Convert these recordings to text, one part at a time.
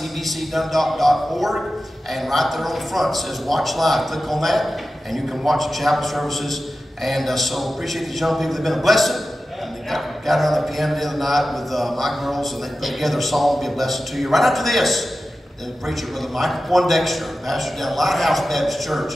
cbcdundalk.org, and right there on the front says Watch Live. Click on that, and you can watch the chapel services. And uh, so appreciate these young people. They've been a blessing. And they got, got on the piano the other night with uh, my girls, and they put together a song be a blessing to you. Right after this, the preacher, Brother Michael Poindexter, pastor down Lighthouse Baptist Church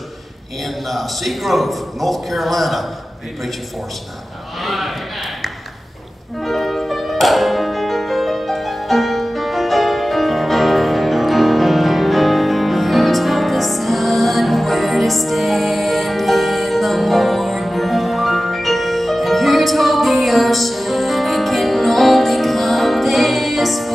in uh, Seagrove, North Carolina, be preaching for us now.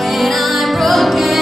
when I'm broken.